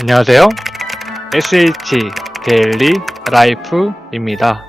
안녕하세요. SH 데일리 라이프입니다.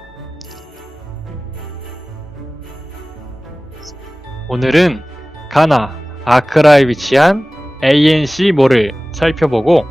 오늘은 가나 아크라에 위치한 ANC 몰을 살펴보고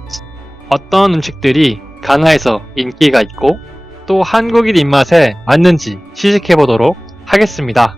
어떤 음식들이 가나에서 인기가 있고 또 한국인 입맛에 맞는지 시식해보도록 하겠습니다.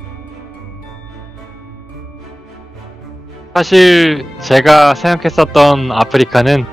사실 제가 생각했었던 아프리카는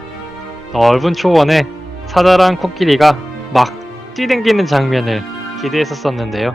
넓은 초원에 사자랑 코끼리가 막 뛰댕기는 장면을 기대했었었는데요.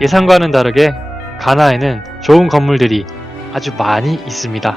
예상과는 다르게 가나에는 좋은 건물들이 아주 많이 있습니다.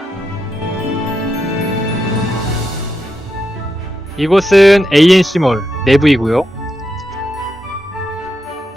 이곳은 ANC몰 내부이고요.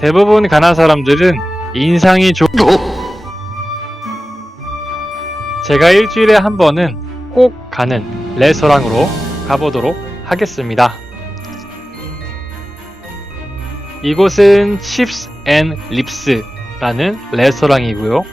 대부분 가나 사람들은 인상이 좋... 제가 일주일에 한 번은 꼭 가는 레스토랑으로 가보도록 하겠습니다. 이곳은 칩스 앤 립스라는 레스토랑이고요.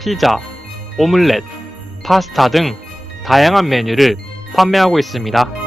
피자, 오믈렛, 파스타 등 다양한 메뉴를 판매하고 있습니다.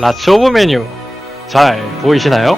라츠 오브 메뉴 잘 보이시나요?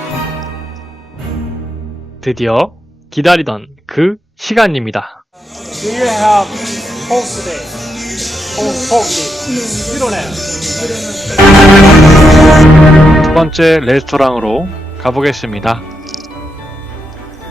드디어 기다리던 그 시간입니다. Do you have pork today? Pork, pork dish? You don't have. 두 번째 레스토랑으로 가보겠습니다.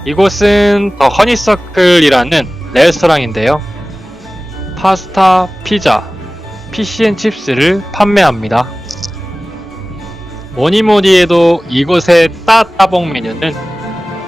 이곳은 더 허니서클이라는 레스토랑인데요. 파스타, 피자, 피시앤칩스를 판매합니다. 뭐니 뭐니 해도 이곳의 따따봉 메뉴는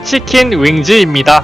치킨 윙즈입니다.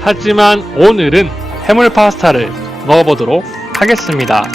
하지만 오늘은 해물 파스타를 먹어보도록 하겠습니다.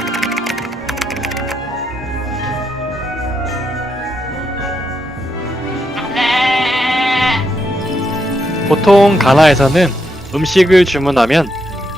보통 가나에서는 음식을 주문하면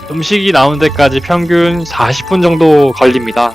음식이 나온 데까지 평균 40분 정도 걸립니다.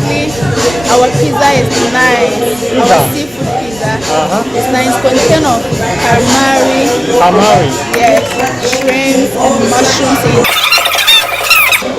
Mostly our pizza is nice. Our seafood pizza uh-huh. is nice. Contain of calamari, Tamari, yes, shrimp, and mushrooms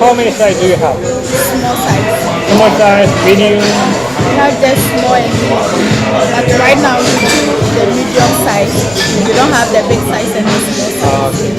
how many size do you have? small size. Small size, medium, We have just small and medium. But right now we do the medium size. We don't have the big size and the small size.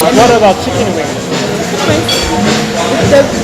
Ah, what about chicken wings? The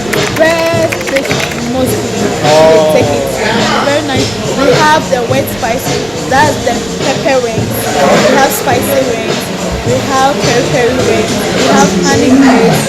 have the wet spicy. That's the pepper wings. We have spicy wings. We have peri peri wings. We have honey wings,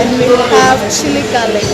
and we have chili garlic.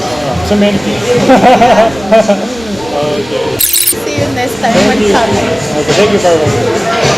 So many pieces. See you next time when coming. Okay, thank you very much.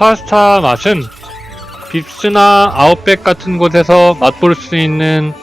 파스타 맛은 빕스나 아웃백 같은 곳에서 맛볼 수 있는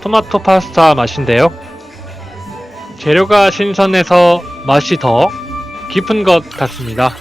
토마토 파스타 맛인데요. 재료가 신선해서 맛이 더 깊은 것 같습니다.